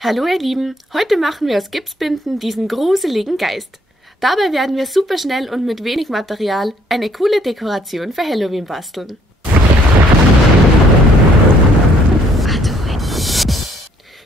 Hallo ihr Lieben, heute machen wir aus Gipsbinden diesen gruseligen Geist. Dabei werden wir super schnell und mit wenig Material eine coole Dekoration für Halloween basteln.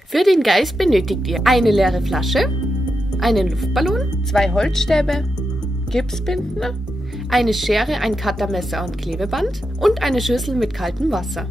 Für den Geist benötigt ihr eine leere Flasche, einen Luftballon, zwei Holzstäbe, Gipsbinden, eine Schere, ein Cuttermesser und Klebeband und eine Schüssel mit kaltem Wasser.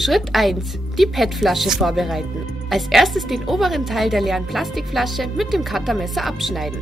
Schritt 1. Die PET-Flasche vorbereiten. Als erstes den oberen Teil der leeren Plastikflasche mit dem Cuttermesser abschneiden.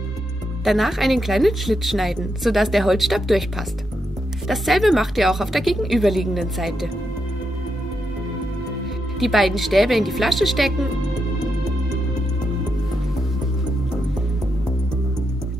Danach einen kleinen Schlitt schneiden, sodass der Holzstab durchpasst. Dasselbe macht ihr auch auf der gegenüberliegenden Seite. Die beiden Stäbe in die Flasche stecken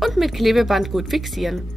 und mit Klebeband gut fixieren.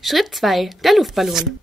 Schritt 2. Der Luftballon.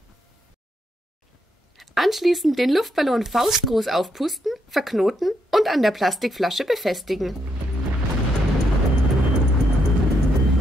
Anschließend den Luftballon faustgroß aufpusten, verknoten und an der Plastikflasche befestigen.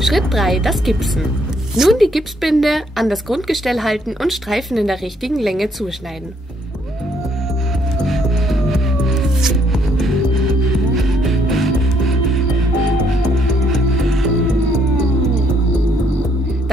Schritt 3. Das Gipsen. Nun die Gipsbinde an das Grundgestell halten und Streifen in der richtigen Länge zuschneiden.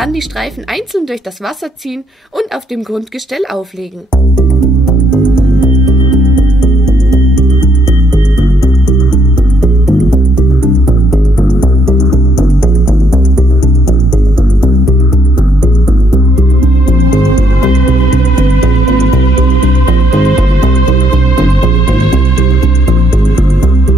Dann die Streifen einzeln durch das Wasser ziehen und auf dem Grundgestell auflegen.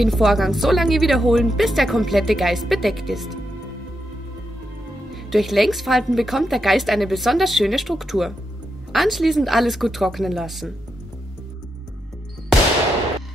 Den Vorgang so lange wiederholen, bis der komplette Geist bedeckt ist. Durch Längsfalten bekommt der Geist eine besonders schöne Struktur. Anschließend alles gut trocknen lassen.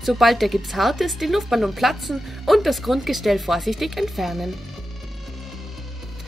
Sobald der Gips hart ist, den Luftballon platzen und das Grundgestell vorsichtig entfernen.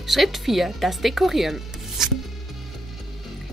Schritt 4. Das Dekorieren.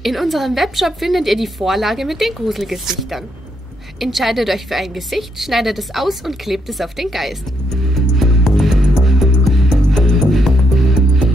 In unserem Webshop findet ihr die Vorlage mit den Gruselgesichtern. Entscheidet euch für ein Gesicht, schneidet es aus und klebt es auf den Geist.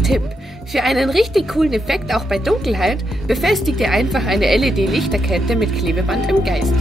Tipp: Für einen richtig coolen Effekt auch bei Dunkelheit befestigt ihr einfach eine LED-Lichterkette mit Klebeband im Geist.